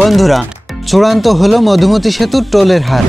বন্ধুরা, চূড়ান্ত হলো মধুমতি সেতুর টোলের হার।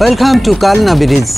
ওয়েলকাম টু কালনা ব্রিজ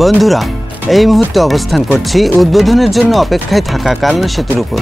বন্ধুরা, এই মুহূর্তে অবস্থান করছি উদ্বোধনের জন্য অপেক্ষায় থাকা কালনা সেতুর উপর।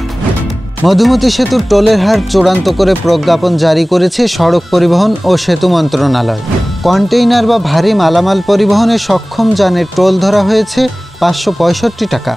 মধুমতি সেতুর টোলের হার চূড়ান্ত করে প্রজ্ঞাপন জারি করেছে সড়ক পরিবহন ও সেতু মন্ত্রণালয়। কন্টেইনার বা ভারী মালামাল পরিবহনে সক্ষম যানের টোল ধরা হয়েছে পাঁচশো পঁয়ষট্টি টাকা।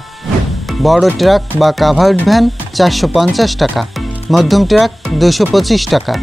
বড় ট্রাক বা কাভার্ড ভ্যান চারশো পঞ্চাশ টাকা, মধ্যম ট্রাক দুশো টাকা,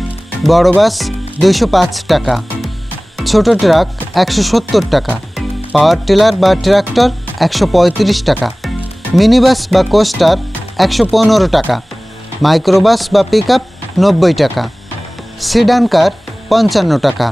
বড় বাস দুশো টাকা, ছোট ট্রাক একশো সত্তর টাকা, পাওয়ার টিলার বা ট্রাক্টর একশো পঁয়ত্রিশ টাকা মিনি বাস বা কোস্টার একশো পনেরো টাকা, মাইক্রোবাস বা পিক আপ নব্বই টাকা, সিডান কার পঞ্চান্ন টাকা,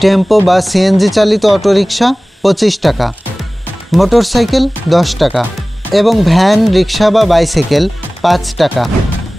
টেম্পো বা সিএনজি চালিত অটোরিকশা পঁচিশ টাকা, মোটরসাইকেল দশ টাকা। এবং ভ্যান, রিক্সা বা বাইসাইকেল পাঁচ টাকা।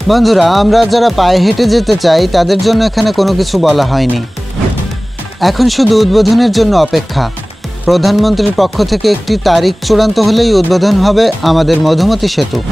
বন্ধুরা, আমরা যারা পায়ে হেঁটে যেতে চাই, তাদের জন্য এখানে কোনো কিছু বলা হয়নি। এখন শুধু উদ্বোধনের জন্য অপেক্ষা। প্রধানমন্ত্রীর পক্ষ থেকে একটি তারিখ চূড়ান্ত হলেই উদ্বোধন হবে আমাদের মধুমতি সেতু।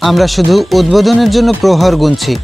আমরা শুধু উদ্বোধনের জন্য প্রহর গুনছি।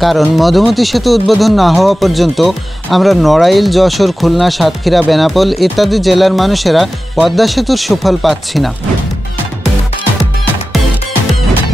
কারণ মধুমতি সেতু উদ্বোধন না হওয়া পর্যন্ত আমরা নড়াইল, যশোর, খুলনা, সাতক্ষীরা, বেনাপোল ইত্যাদি জেলার মানুষেরা পদ্মা সেতুর সুফল পাচ্ছি না।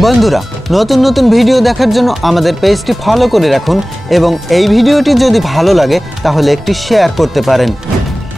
বন্ধুরা, নতুন নতুন ভিডিও দেখার জন্য আমাদের পেজটি ফলো করে রাখুন এবং এই ভিডিওটি যদি ভালো লাগে, তাহলে একটি শেয়ার করতে পারেন।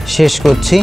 শেষ করছি।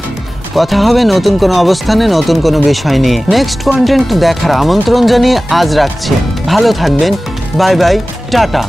কথা হবে নতুন কোনো অবস্থানে, নতুন কোনো বিষয় নিয়ে। নেক্সট কন্টেন্ট দেখার আমন্ত্রণ জানিয়ে আজ রাখছি। ভালো থাকবেন। Bye bye tata.